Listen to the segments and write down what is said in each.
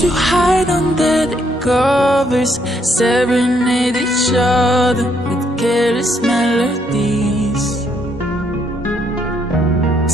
to hide under the covers, serenade each other with careless melodies.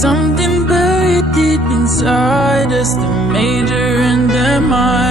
Something buried deep inside us, the major and the minor.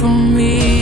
for me.